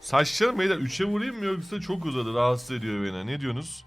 Saçlarım beyler 3'e vurayım mı yoksa çok uzadı rahatsız ediyor beni. Ne diyorsunuz?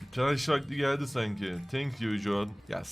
Bir tıraş vakti geldi sanki. Thank you John. Ya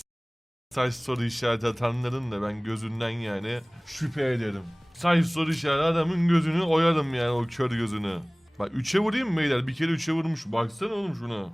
saç soru işareti atanların da ben gözünden yani şüphe ederim. Saç soru işareti adamın gözünü oyarım yani o kör gözünü. Bak 3'e vurayım mı beyler? Bir kere 3'e vurmuş. Baksana oğlum şuna.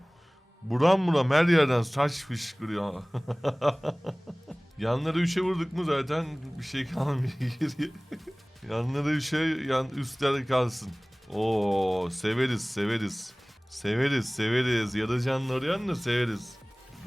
Buram buram her yerden saç fışkırıyor. Yanları 3'e vurduk mu zaten bir şey kalmıyor geriye. Yanları 3'e yan üstler kalsın. Oo severiz severiz. Severiz severiz. Yarı canlı arayan da severiz.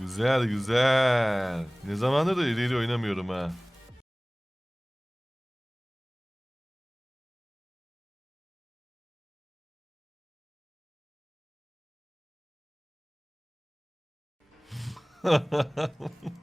Güzel güzel. Ne zamandır da ileri oynamıyorum ha.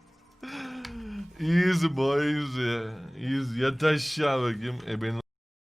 easy boy easy. Easy. Yat aşağı bakayım. E benim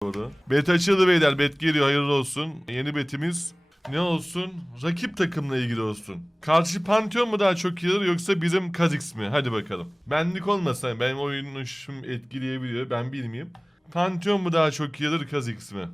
doğru. Bet açıldı beyler. Bet geliyor hayırlı olsun. Yeni betimiz ne olsun? Rakip takımla ilgili olsun. Karşı Pantheon mu daha çok gelir yoksa bizim Kha'Zix mi? Hadi bakalım. Benlik olmasa benim oyunuşum etkileyebiliyor. Ben bilmeyeyim. Pantheon mu daha çok gelir Kha'Zix mi?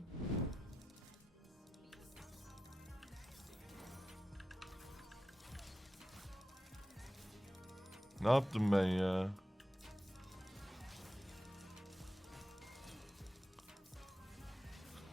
Ne yaptım ben ya?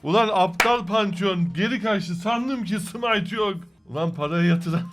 Ulan aptal pantheon geri kaçtı sandım ki smite yok. Ulan parayı yatıran.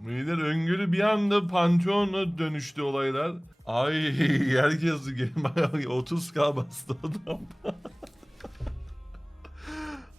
Beyler öngörü bir anda pantheon'a dönüştü olaylar. Ay herkes 30k bastı adam.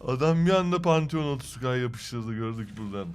adam bir anda pantheon 30k yapıştırdı gördük buradan.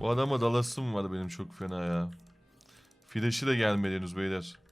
Bu adama dalasım var benim çok fena ya. Flash'ı da gelmedi henüz beyler.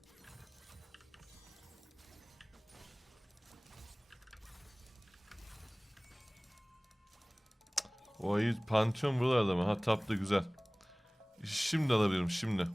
O ayı Pantheon buralarda mı? Ha tap da güzel. Şimdi alabilirim şimdi.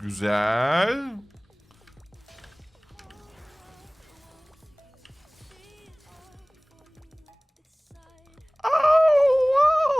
Güzel.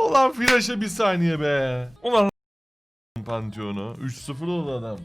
Ulan flash'a bir saniye be. Ulan Pantheon'u. 3-0 oldu adam.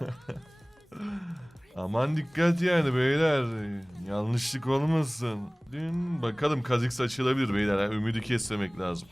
Aman dikkat yani beyler. Yanlışlık olmasın. Dün bakalım Kha'Zix açılabilir beyler. ha, Ümidi kesmemek lazım.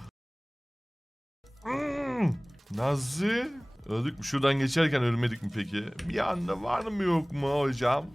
Hmm, Nazi öldük mü? Şuradan geçerken ölmedik mi peki? Bir anda var mı yok mu hocam?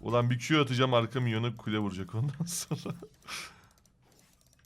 Ulan bir Q atacağım arka milyonu kule vuracak ondan sonra.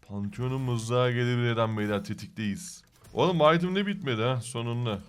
Pantheon'un mızrağı gelebilir Eren beyler tetikteyiz. Oğlum item ne bitmedi ha sonunda.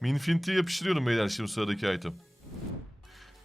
Minfinity yapıştırıyorum beyler şimdi sıradaki item.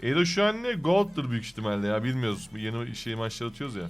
Ero şu an ne? Gold'dur büyük ihtimalle ya bilmiyoruz. Yeni şey maçlar atıyoruz ya.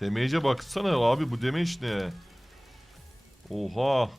Damage'e baksana abi bu damage ne? Oha.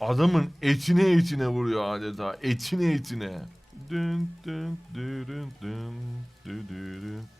Adamın etine etine vuruyor adeta. Etine etine. Dün dün dün dün dün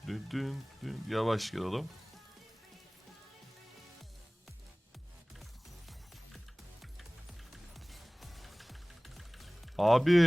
dün dün Yavaş gel oğlum. Abi.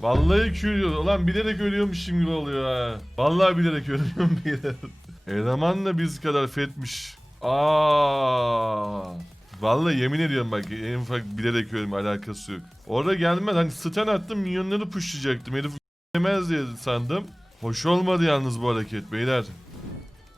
Vallahi körüyor. Lan bilerek ölüyormuşum gibi oluyor ha. Vallahi bilerek ölüyorum beyler. Eleman da biz kadar fetmiş. Aa. Vallahi yemin ediyorum bak en ufak bilerek ölüm alakası yok. Orada gelmez hani stun attım minyonları pushlayacaktım. Herif yemez diye sandım. Hoş olmadı yalnız bu hareket beyler.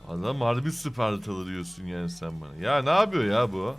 Adam harbi Spartalı diyorsun yani sen bana. Ya ne yapıyor ya bu?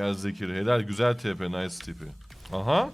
Gel Zekir. Helal güzel TP. Nice tipi. Aha.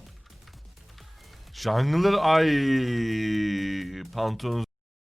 Jungler ay pantolon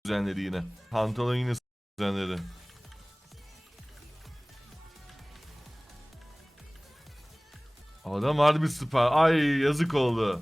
düzenledi yine. Pantolon yine düzenledi. Adam harbi süper. Ay yazık oldu.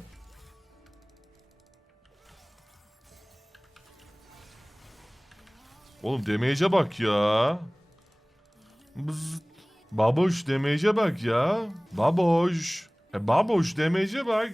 Oğlum damage'e bak ya. Bız. Baboş damage'e bak ya. Baboş. E baboş damage'e bak.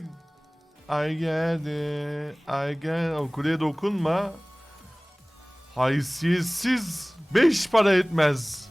Ay geldi. Ay gel. O kuleye dokunma. Haysiyetsiz. Beş para etmez.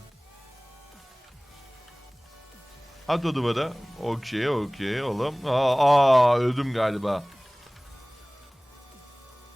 At o duvara. Okey okey oğlum. Aa, aa öldüm galiba.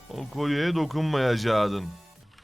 O kolyeye dokunmayacaktın.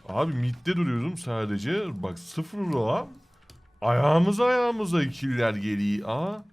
Abi midde duruyordum sadece. Bak sıfır roğa. Ayağımıza ayağımıza ikiller geliyor. Aa.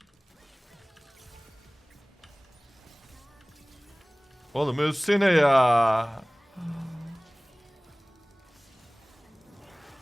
Oğlum ölsene ya.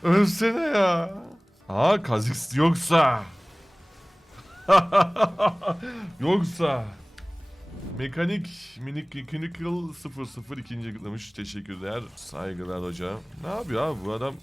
Ölsene ya. Aa Kazix yoksa. yoksa. Mekanik minik Clinical 00 ikinci kutlamış. Teşekkürler. Saygılar hocam. Ne yapıyor abi bu adam?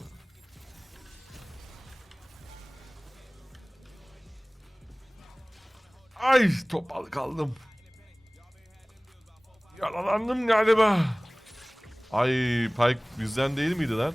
Ay topal kaldım. Yaralandım galiba. Ay Pike bizden değil miydi lan?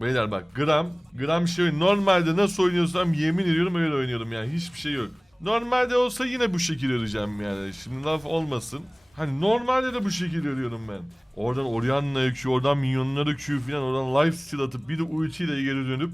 Beyler bak gram gram şey normalde nasıl oynuyorsam yemin ediyorum öyle oynuyorum yani hiçbir şey yok. Normalde olsa yine bu şekilde öleceğim yani şimdi laf olmasın. Hani normalde de bu şekilde ölüyorum ben. Oradan Orianna'ya Q, oradan minyonlara Q falan, oradan life steal atıp bir de ultiyle geri dönüp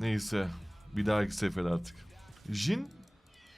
Neyse bir dahaki sefer artık. Jin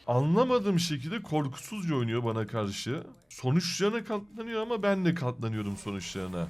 anlamadığım şekilde korkusuzca oynuyor bana karşı. Sonuçlarına katlanıyor ama ben de katlanıyorum sonuçlarına.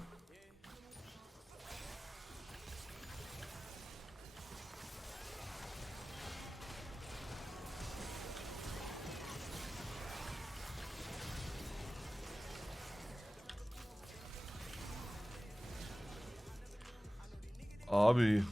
Abi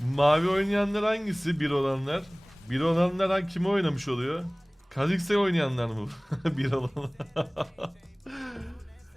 Mavi oynayanlar hangisi? Bir olanlar. Bir olanlar kime oynamış oluyor? Kha'Zix'e oynayanlar mı? bir olan.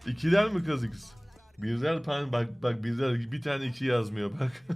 İkiler mi Kha'Zix? Birler pan bak bak birler bir tane iki yazmıyor bak.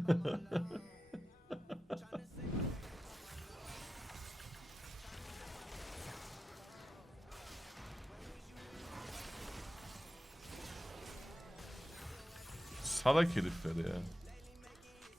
Salak herifler ya.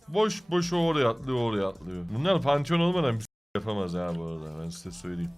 Boş boş oraya atlıyor oraya atlıyor. Bunlar pantheon olmadan bir yapamaz ha bu arada ben size söyleyeyim.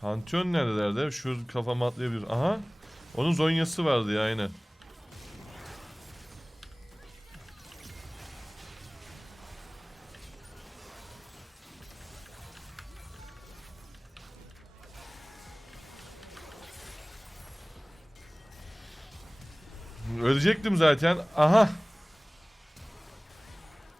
Pantheon nerelerde? Şu kafama atlayabilir. Aha. Onun zonyası vardı ya aynen. Ölecektim zaten. Aha.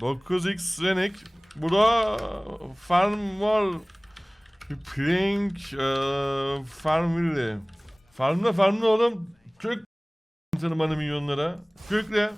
9x Renek. Bura farm var. Pink eee farmille. Farmla farmla oğlum. Kök tanımanı milyonlara. Kökle.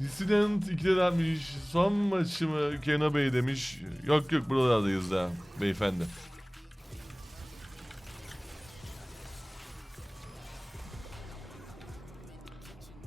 Dissident 2'de atmış. Son maçımı Keno Bey demiş. Yok yok buralardayız daha beyefendi.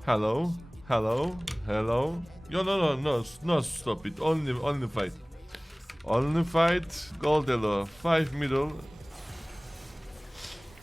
Hello, hello, hello. No, no, no, no, no, stop it. Only, only fight. Only fight. Gold elo. Five middle.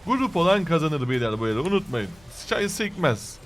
Grup olan kazanır beyler bu yere. Unutmayın. Çay sekmez.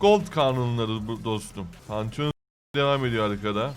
Gold kanunları bu dostum. Pantheon devam ediyor arkada.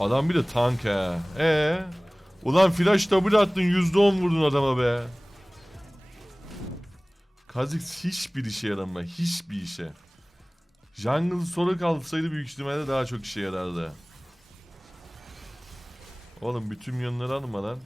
Adam bir de tank he. Ee, ulan flash double attın %10 vurdun adama be. Kha'Zix hiçbir işe yaramıyor. Hiçbir işe. Jungle soru kalsaydı büyük ihtimalle daha çok işe yarardı. Oğlum bütün yönleri alma lan.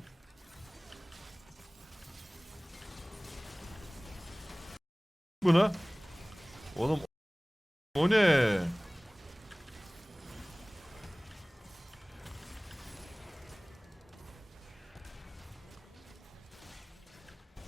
Buna. Oğlum o ne?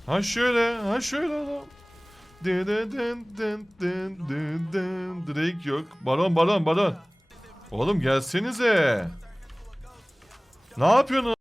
Ha şöyle, ha şöyle oğlum. Dın. Drake yok. Balon balon balon. Oğlum gelsenize. Ne yapıyorsun?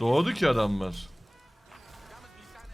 Doğdu ki adamlar.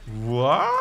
Wow.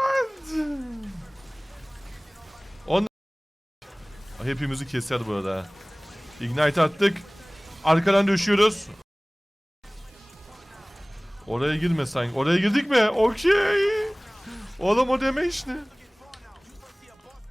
Hepimizi keser bu arada. Ignite attık. Arkadan düşüyoruz. Oraya girme sanki. Oraya girdik mi? Okey. Oğlum o deme işte.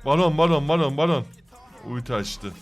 Baron baron baron baron. Uyut açtı.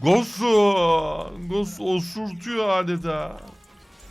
Gosu. Gosu osurtuyor adeta.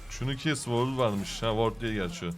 Şunu kes ward varmış. Ha ward diye geçiyor.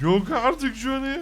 Yok artık Johnny.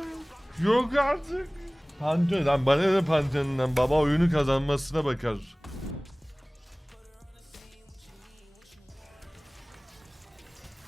Yok artık. Pantheon lan bana ne Pantheon'dan baba oyunu kazanmasına bakar.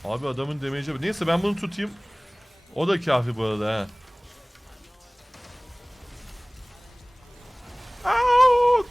Abi adamın damage'e. Neyse ben bunu tutayım. O da kafi bu arada!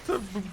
Tabii.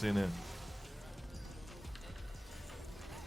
Seni.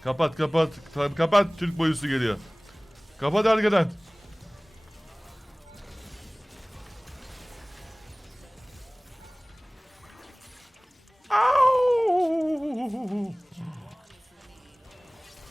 Kapat kapat. Kapat. Türk boyusu geliyor. Kapat arkadan.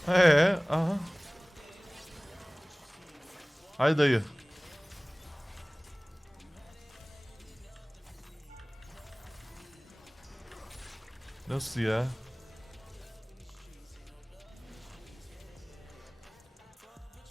Ee, aha. Hay dayı. Nasıl ya?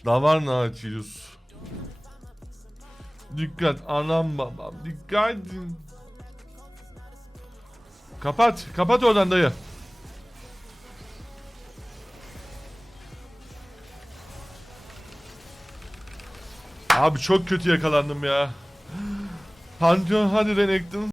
Davar Nautilus. Dikkat anam babam dikkat. Kapat kapat oradan dayı. Abi çok kötü yakalandım ya. Pantheon hadi Renekton.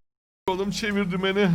Oğlum çevirdi beni.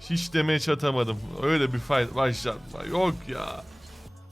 Hiç demeye çatamadım. Öyle bir fight başlatma. Yok ya.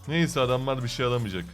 Neyse adamlar bir şey alamayacak.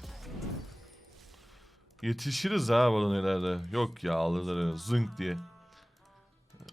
Yetişiriz ha balon ileride. Yok ya alırlar zınk diye.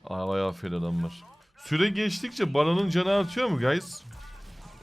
Havaya aferin adamlar. Süre geçtikçe baronun canı artıyor mu guys?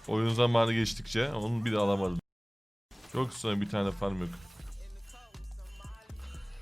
Oyun zamanı geçtikçe. Onu bir de alamadım. Yoksa bir tane farm yok.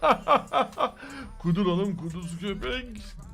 kudur oğlum kuduz köpek.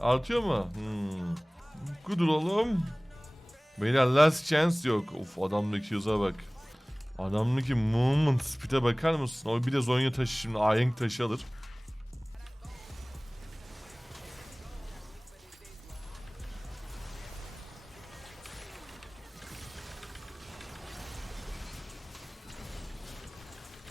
Artıyor mu? Hmm. Kudur oğlum. Beyler last chance yok. Of adamdaki yüze bak. Adamdaki movement speed'e bakar mısın? O bir de Zonya taşı şimdi ahenk taşı alır.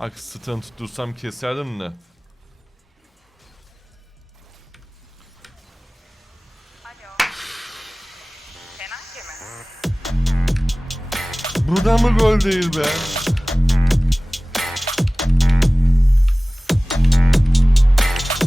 Aksıtını tuttursam keserdim de. Alo. Fena mi? Bu da mı gol değil be?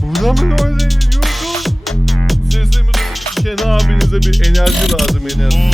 Bu da mı gol değil? Yok oğlum. Sesimi Kenan abinize bir enerji lazım enerji.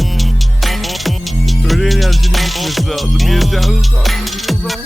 Öyle enerjinin gitmesi lazım. Yeter.